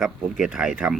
ครับ ผมจะถ่ายทำ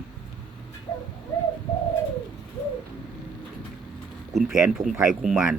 คุณแผนพงไผ่กุมาร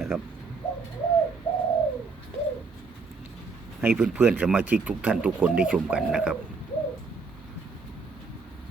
นะครับ ให้เพื่อนๆสมาชิกทุกท่านทุกคนได้ชมกันนะครับ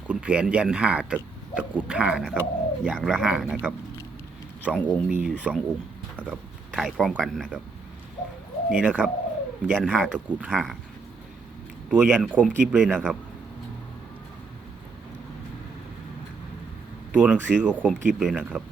คุณแผนยันห้าตะตะกุดห้านะครับ อย่างละห้านะครับสององค์มีอยู่สององค์นะครับ ถ่ายพร้อมกันนะครับ นี่นะครับ ยันห้าตะกุดห้าตัวยันคมกิบเลยนะครับ ตัวหนังสือก็คมกิบเลยนะครับ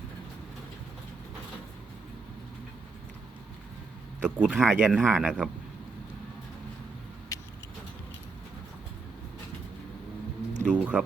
ตะกุดห้ายันห้านะครับ ดูครับ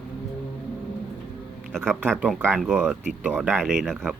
นะครับ ถ้าต้องการก็ติดต่อได้เลยนะครับ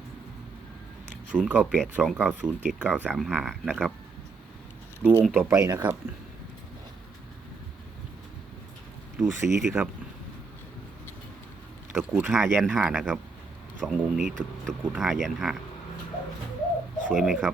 098 290 7935 นะครับ ดูองค์ต่อไปนะครับ ดูสีสิครับ ตะกรุดห้ายันห้านะครับสององค์นี้ตะตะกรุดห้ายันห้าสวยไหมครับ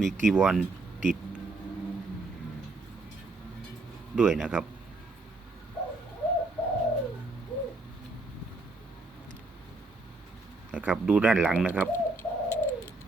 มีกีวรติด ด้วยนะครับ นะครับดูด้านหลังนะครับ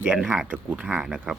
ยันห้าตะกรุดห้านะครับ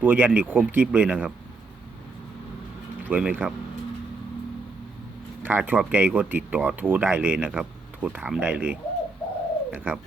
ตัวยันนี่คมกิบเลยนะครับ สวยไหมครับ ถ้าชอบใจก็ติดต่อโทรได้เลยนะครับ โทรถามได้เลยนะครับ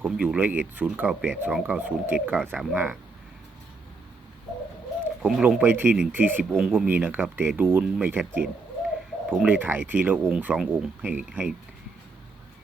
ผมอยู่ร้อยเอ็ดศูนย์เก้าแปดสองเก้าศูนย์เจ็ดเก้าสามห้าผมลงไปที่หนึ่งที่สิบองค์ก็มีนะครับ แต่ดูไม่ชัดเจน ผมเลยถ่ายทีละองค์สององค์ให้ให้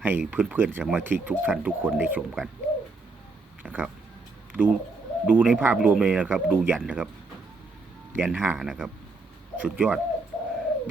ให้เพื่อนๆสมาชิกทุกท่านทุกคนได้ชมกันนะครับ ดูดูในภาพรวมเลยนะครับ ดูยันนะครับ ยันห้านะครับ สุดยอด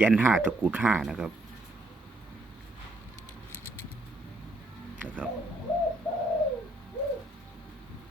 ยันห้าตะกรุดห้านะครับนะครับ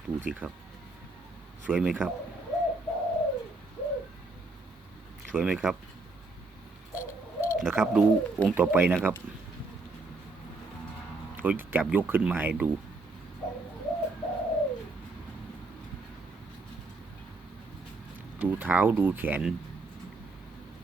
ดูสิครับ สวยไหมครับ สวยไหมครับ นะครับ ดูองค์ต่อไปนะครับเขาจับยกขึ้นมาให้ดูดูเท้าดูแขน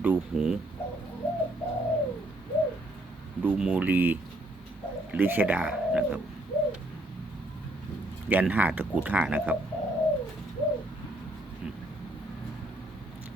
ดูหู ดูโมลีหรือชดานะครับ ยันห้าตะกรุดห้านะครับ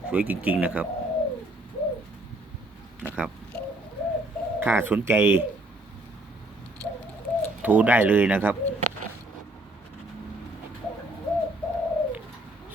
สวยจริง ๆนะครับนะครับ ถ้าสนใจ โทรได้เลยนะครับ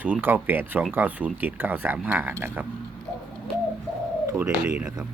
098 290 7935 นะครับ โทรได้เลยนะครับ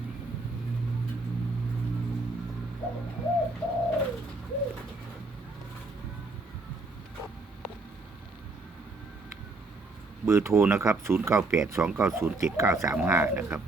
เบอร์โทรนะครับ 098 290 7935 นะครับ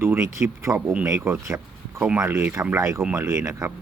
ดูในคลิปชอบองค์ไหนก็แคปเข้ามาเลยทำลายเข้ามาเลยนะครับ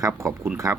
ครับขอบคุณครับ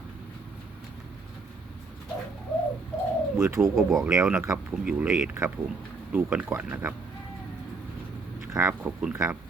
เบอร์โทรก็บอกแล้วนะครับ ผมอยู่ละเอียดครับผมดูกันก่อนนะครับ ครับ ขอบคุณครับ